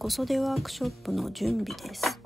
子袖ワークショップの準備です。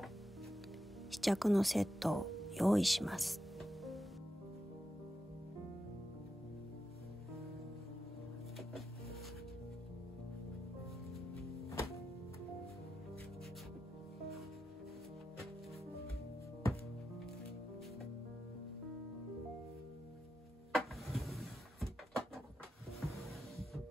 試着のセットを用意します。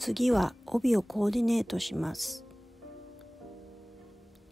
次は帯をコーディネートします。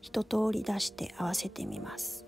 一通り出して合わせてみます。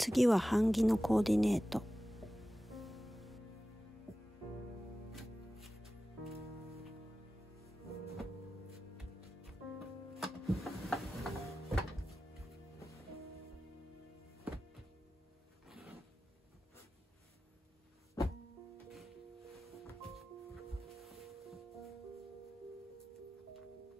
次は版木のコーディネート。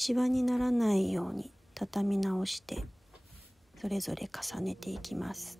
シワにならないように畳み直してそれぞれ重ねていきます。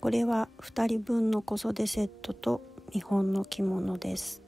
これは2人分の小袖セットと見本の着物です。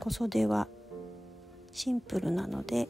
小袖はシンプルなので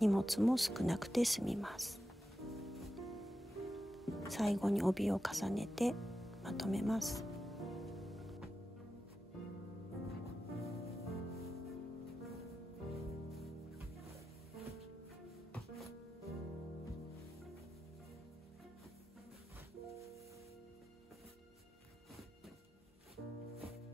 荷物も少なくて済みます。最後に帯を重ねてまとめます。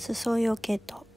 裾よけと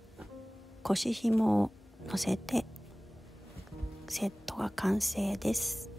腰紐を乗せてセットが完成です。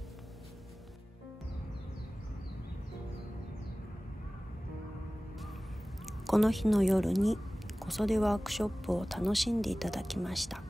この日の夜に子育てワークショップを楽しんでいただきました。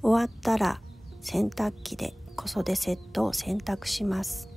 終わったら洗濯機で子育てセットを洗濯します。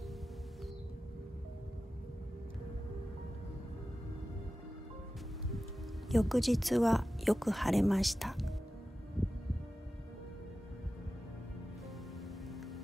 翌日はよく晴れました。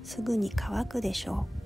すぐに乾くでしょう。